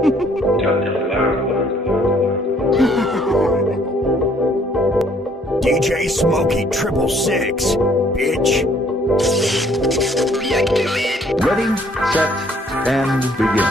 DJ Smokey Triple Six, bitch. Ready, set, and begin.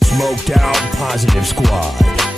Smoked out positive squad.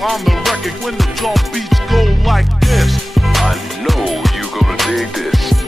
I'm the record when the drum beats go like this. I know you're gonna dig this.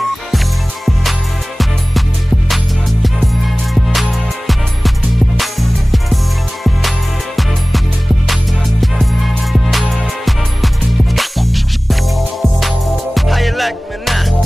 now.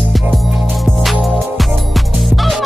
Oh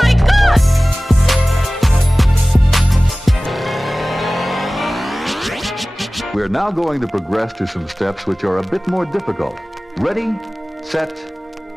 We're now going to progress to some steps which are a bit more difficult. Ready, set,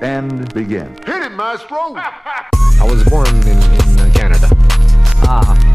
and begin. Hit it, maestro! I was born in, in uh, Canada. Ah.